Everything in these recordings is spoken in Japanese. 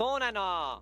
そうなの。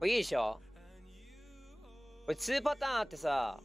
これいいでしょ。これ2パターンあってさ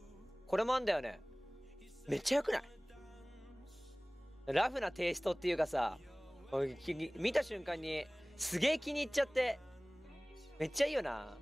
これもあんだよね。めっちゃよくない？ラフなテイストっていうかさ見た瞬間にすげえ気に入っちゃってめっちゃいいよな。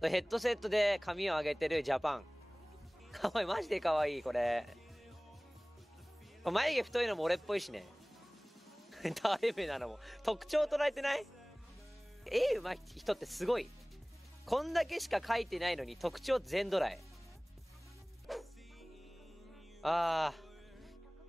ヘッドセットで髪を上げてるジャパン。かわいいマジでかわいいこれ眉毛太いのも俺っぽいしね。誰目なのも特徴捉えてない？絵うまい人ってすごい。こんだけしか書いてないのに特徴全ドライあ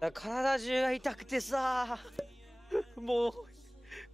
あ体中が痛くてさ。もう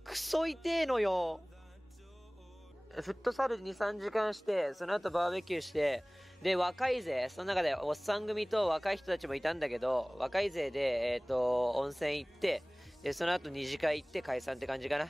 クソ痛えのよ。フットサル23時間してその後バーベキューして。で若い勢その中でおっさん組と若い人たちもいたんだけど若い勢で、えーと、温泉行ってでその後二次会行って解散って感じかな。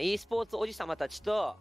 e スポーツおじさまたちと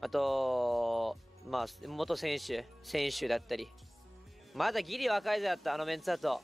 あとまあ元選手選手だったり。まだギリ若い勢だったあのメンツだと。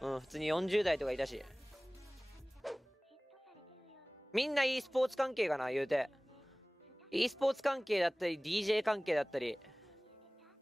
うん普通に40代とかいたし。みんな e スポーツ関係かな言うて。e スポーツ関係だったり DJ 関係だったり。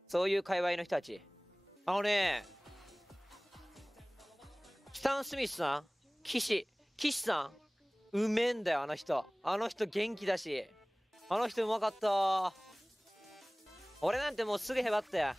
そういう界隈の人たち。あのねスタン・スミスさん岸岸さん。うめえんだよあの人。あの人元気だし。あの人うまかった。俺なんてもうすぐへばったや。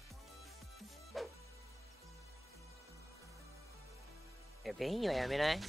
えベインはやめない？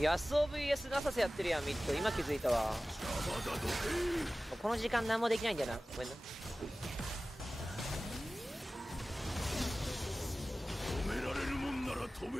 安尾 VS ナサセやってるやんミッド今気づいたわ。この時間何もできないんだよな。ごめんな。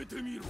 てみろ。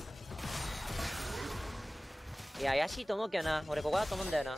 いや怪しいと思うけどな。俺ここだと思うんだよな。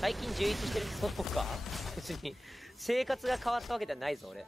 最近充実してるそうか？別に。生活が変わったわけではないぞ俺。い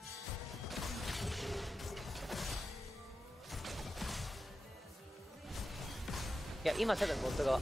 や今ただボットが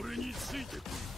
俺についてこい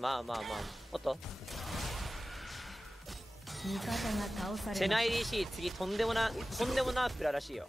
まあまあまあ。おっと。味方が倒されセナイ DC 次とんでもなとんでもなプラらしいよ。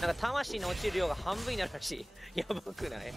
なんか魂の落ちる量が半分になるらしい。やばくない？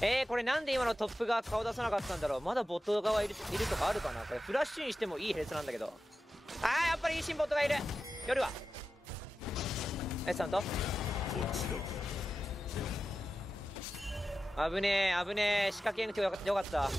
えー、これなんで今のトップが顔出さなかったんだろう？まだボット側いるいるとかあるかな？これフラッシュにしてもいいヘルスなんだけど。あーやっぱりいいシンボットがいる。夜はえさんと危ねえ危ねえ。仕掛けなくてよかった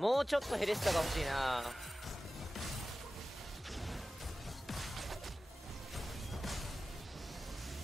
もうちょっとヘレスタが欲しいな。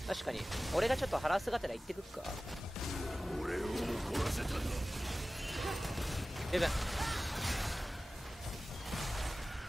確かに。俺がちょっと腹すがてら行ってくっか。俺を怒らせたなデブ。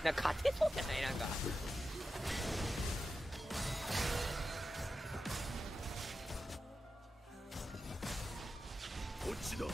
なんか勝てそうじゃない？なんか。こっちだ。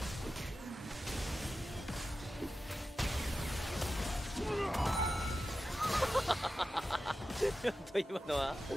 ちょっと今のは。行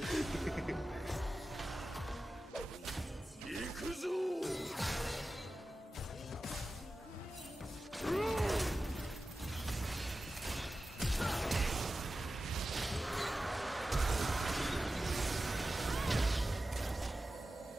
くぞ。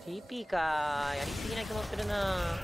ー TP かやりすぎな気もするな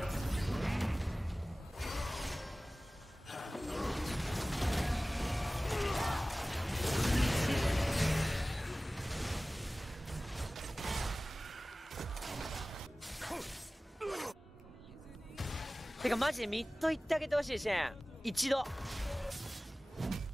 ジでミッド行ってあげてほしいシェン。一度。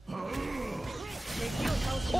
敵を倒し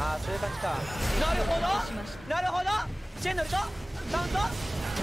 ああそういう感じか。なるほど。なるほど。シェン乗るとカウント。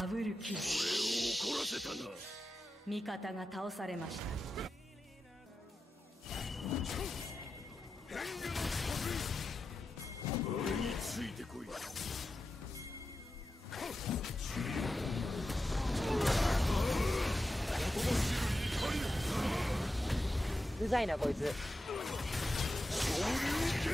ダブルキル俺を怒らせたな味方が倒されました。俺についてこいざいなこいつ。よ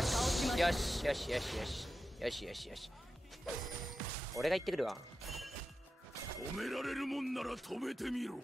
しよしよしよしよしよしよしよし。俺が行ってくるわ。ろ止められるもんなら止めてみろ。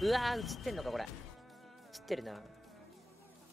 うわー映ってんのかこれ。映ってるな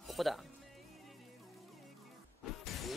ここだ。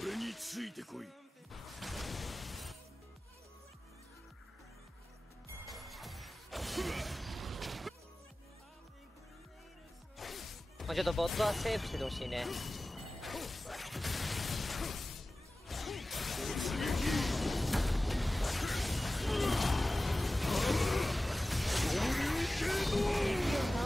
俺についてこい。まあ、ちょっとボットはセーフしててほしいね。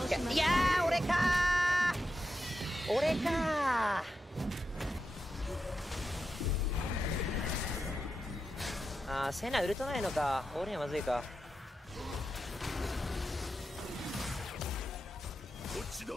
いやいやー俺かー俺か。ーあーセナウルトないのか。俺にはまずいか。こっちだ。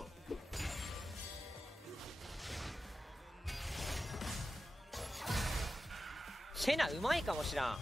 セナうまいかもしらん。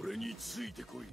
俺についてこい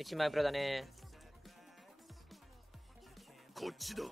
一枚プロだね。こっちだ。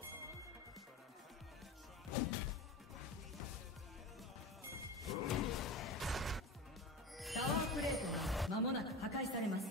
タワープレートが間もなく破壊されます。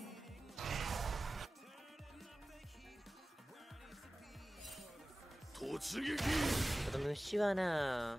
突撃。ちょっと虫はな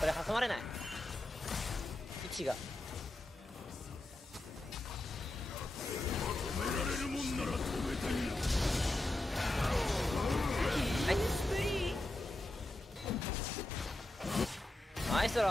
これ挟まれない。位置が。はい。ナイスだろ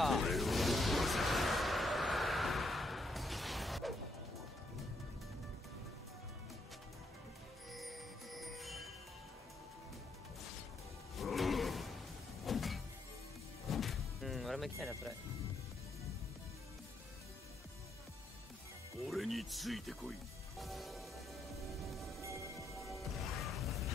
も行きたいなそれ。俺についてこい。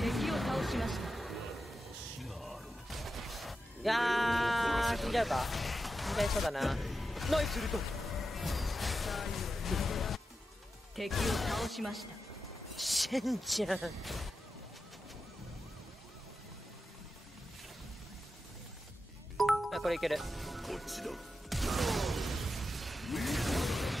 敵を倒しました。いやー死んじゃうか。死んじゃいそうだな。ナイスルト敵を倒しました。シェンちゃん。あこれいける。こっちだ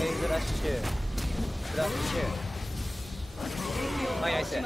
エイズラッシュ。フラッシュ。はいナイス。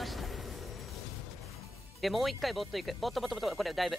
でもう一回ボット行く。ボットボットボット。これだいぶ。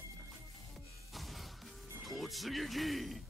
突撃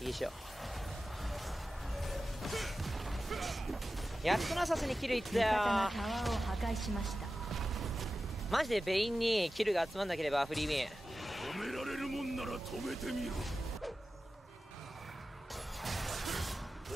いいでしょ。やっとナサスにキルいったよ。マジでベインにキルが集まんなければフリーウィン。止められるもんなら止めてみろ。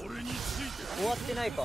俺について終わってないか？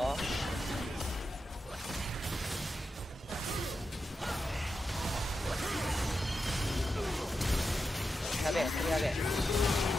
やべえそれやべえ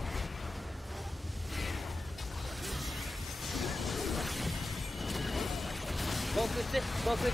極屈極屈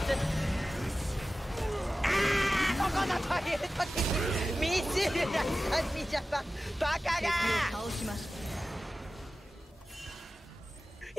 あーここだという時にミスるなサンミジャパンバカ敵が。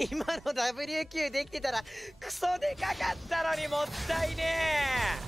今の WQ できてたらクソでかかったのにもったいね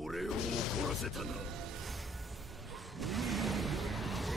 俺を怒らせたな。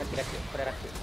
えラッキーラッキー。これラッキー。こ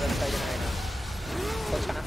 れは使いじゃないなこっちかなこ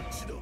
っちだ。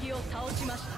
敵を倒しました。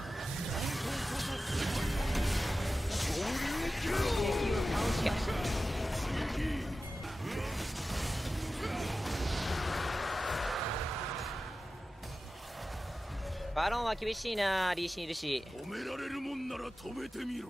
バロンは厳しいなリーシンいるし。止められるもんなら止めてみろ。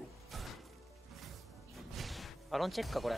バロンチェックかこれ。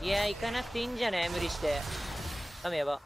いや行かなくていいんじゃね無理して。ダメやば。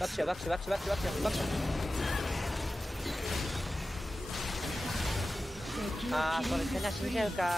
バクショーバクショーバクショーバクショーバクショーバクショあーこれ手な死んじゃうか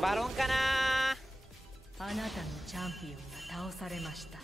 バロンかな。あなたのチャンピオンが倒されました。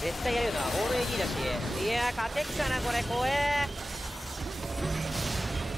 絶対やるよなオール AD だしいやー勝てっかなこれ怖え。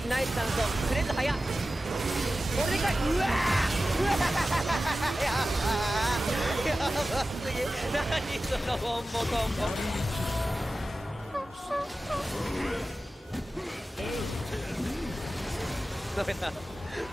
ナイスダウントフレンズ早っ。これでかい。うわー。うわー。やばー。やばすぎ何そのコンボコンボダメだ。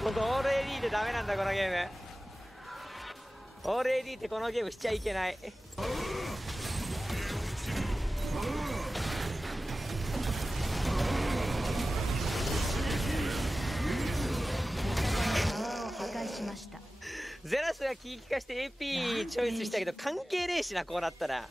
ほんとオール AD でダメなんだこのゲーム。オール AD ってこのゲームしちゃいけない。タワーを破壊しました。ゼラスが気利かして AP チョイスしたけど関係ねえしなこうなったら。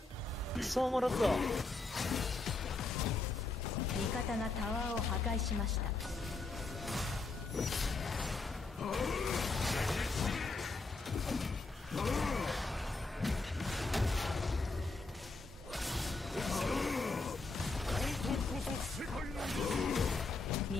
そうおもろそう味方がタワーを破壊しました味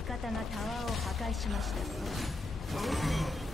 方がタワーを破壊しました。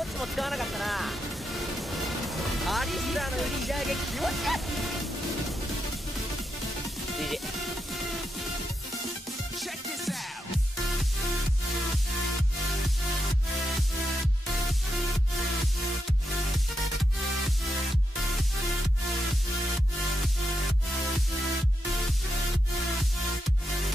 ォッチも使わなかったな。アリスターの売り上げ気持ちよし